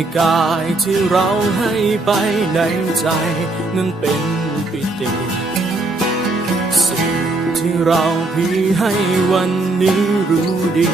ในกายที่เราให้ไปในใจนั้นเป็นปิติ สิ่งที่เราพี่ให้วันนี้รู้ดี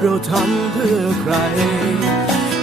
เราทำเพื่อใคร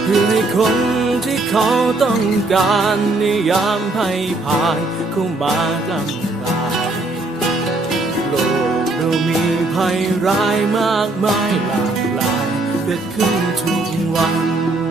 เพื่อให้คนที่เขาต้องการในยามภัยพานเข้ามากำกายโลกเรามีภัยร้ายมากมายหลากหลายเกิดขึ้นทุกวัน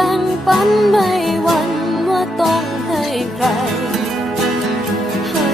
แบ่งปันไม่หวันว่าต้องให้ใคร ให้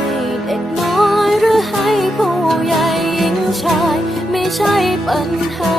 เด็กน้อยหรือให้ผู้ใหญ่หญิงชาย ไม่ใช่ปัญหา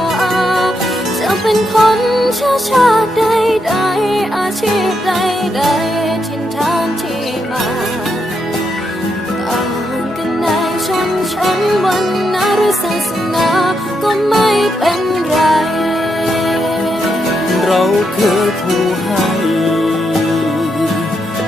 จะเป็นคนเชื้อชาติใดๆอาชีพใดๆทินทานที่มาต่างกันในชนชั้นวันนาหรือศาสนาก็ไม่เป็น คือผู้ให้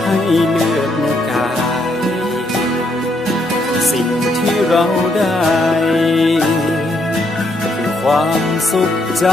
ให้เลือดในกาย สิ่งที่เราได้ คือความสุขใจ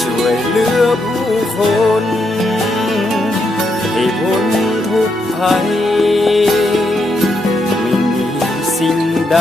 ช่วยเหลือผู้คนให้พ้นทุกข์ภัย ไม่มีสิ่งใด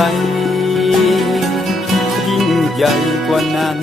ยิ่งใหญ่กว่านั้น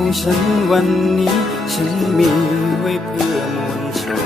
ของฉันวันนี้ ฉันมีไว้เพื่อมวลชน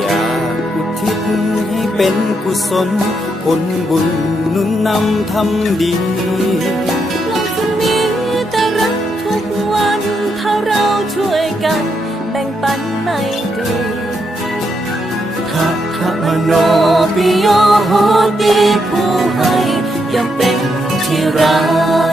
อยากอุทิศให้เป็นกุศล ผลบุญนุนนำทำดีโลกจะมีแต่รักทุกวัน ถ้าเราช่วยกัน แบ่งปันไม่ดีพระพระมโนปิโยโหติผู้ให้ย่อมเป็นที่รัก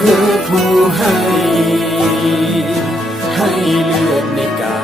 คือผู้ให้ ให้เลือดในกา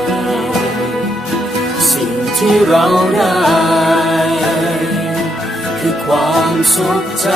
ย สิ่งที่เราได้ คือความสุขใจ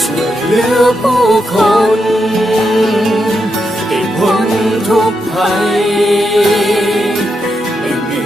ช่วยเหลือผู้คนให้พ้นทุกภัยไม่มี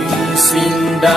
สิ่งใด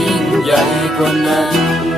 ยิ่งใหญ่กว่านั้น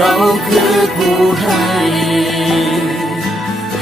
เราคือผู้ให้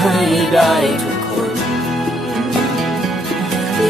ให้ได้ทุกคน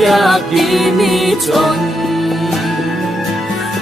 อยากดีมีจน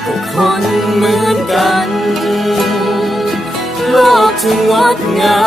ก็คนเหมือนกัน โลกถึงดงา